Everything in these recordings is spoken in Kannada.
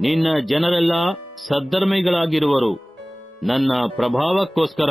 ನಿನ್ನ ಜನರೆಲ್ಲ ಸದ್ಧರ್ಮಿಗಳಾಗಿರುವರು. ನನ್ನ ಪ್ರಭಾವಕ್ಕೋಸ್ಕರ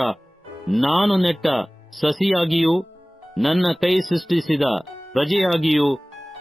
ನಾನು ನೆಟ್ಟ ಸಸಿಯಾಗಿಯೂ, ನನ್ನ ಕೈ ಸೃಷ್ಟಿಸಿದ ಪ್ರಜೆಯಾಗಿಯೂ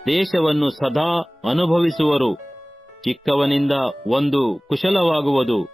ದೇಶವನ್ನು ಸದಾ ಅನುಭವಿಸುವರು. ಚಿಕ್ಕವನಿಂದ ಒಂದು ಕುಶಲವಾಗುವುದು,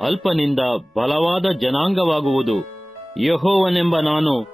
ಅಲ್ಪನಿಂದ ಬಲವಾದ ಜನಾಂಗವಾಗುವುದು. ಯಹೋವನೆಂಬ ನಾನು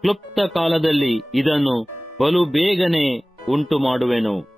ಕ್ಲುಪ್ತ ಕಾಲದಲ್ಲಿ ಇದನ್ನು ಬಲು ಬೇಗನೆ ಉಂಟು ಮಾಡುವೆನು